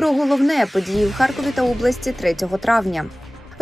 Про головне події в Харкові та області 3 травня.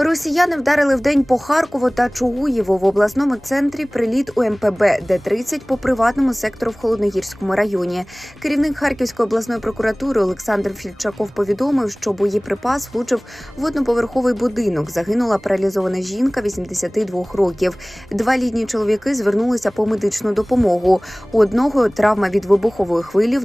Росіяни вдарили в день по Харкову та Чугуєву в обласному центрі приліт УМПБ Д-30 по приватному сектору в Холодногірському районі. Керівник Харківської обласної прокуратури Олександр Фільчаков повідомив, що боєприпас влучив в одноповерховий будинок. Загинула паралізована жінка 82 років. Два літні чоловіки звернулися по медичну допомогу. У одного травма від вибухової хвилі, в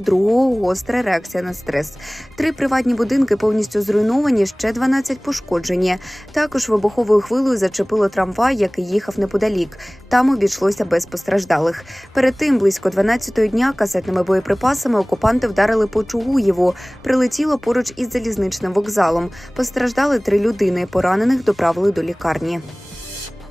другого гостра реакція на стрес. Три приватні будинки повністю зруйновані, ще 12 пошкоджені. Також вибуховою хвилою зачепило трамвай, який їхав неподалік. Там обійшлося без постраждалих. Перед тим близько 12-ї дня касетними боєприпасами окупанти вдарили по Чугуєву. Прилетіло поруч із залізничним вокзалом. Постраждали три людини. Поранених доправили до лікарні.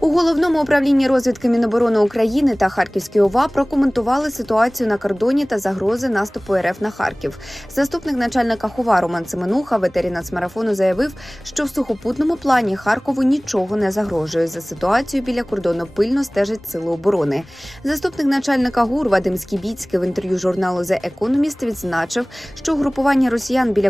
У головному управлінні розвідки Міноборони України та Харківської ОВА прокоментували ситуацію на кордоні та загрози наступу РФ на Харків. Заступник начальника ХОВА Роман Семенуха ветеринацмарафону заявив, що в сухопутному плані Харкову нічого не загрожує. За ситуацією біля кордону пильно стежать сили оборони. Заступник начальника ГУР Вадим Скібіцький в інтерв'ю журналу The Economist відзначив, що угрупування росіян біля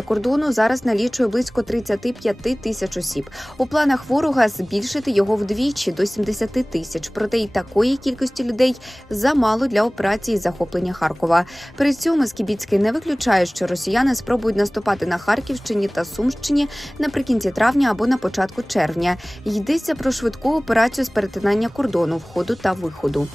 кордону зараз налічує близько 35 тисяч осіб. У планах ворога збільшити його вдвічі до 70 тисяч. Проте й такої кількості людей замало для операції захоплення Харкова. При цьому Скібіцький не виключає, що росіяни спробують наступати на Харківщині та Сумщині наприкінці травня або на початку червня. Йдеться про швидку операцію з перетинання кордону входу та виходу.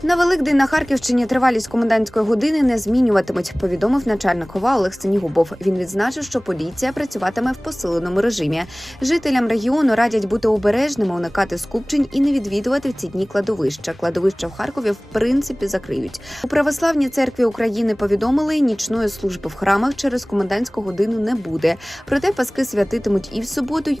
На Великдень на Харківщині тривалість комендантської години не змінюватимуть, повідомив начальник ОВА Олег Сенігубов. Він відзначив, що поліція працюватиме в посиленому режимі. Жителям регіону радять бути обережними, уникати скупчень і не відвідувати в ці дні кладовища. Кладовища в Харкові в принципі закриють. У православній церкві України повідомили, нічної служби в храмах через комендантську годину не буде. Проте паски святитимуть і в суботу, й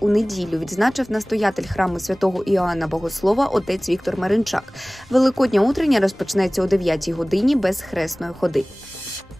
у неділю. Відзначив настоятель храму святого Іоанна Богослова отець Віктор Маринчак. Великодня утрення розпочнеться о 9 годині без хресної ходи.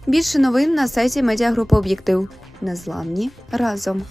Більше новин на сайті медіагрупи Об'єктив. Незламні разом.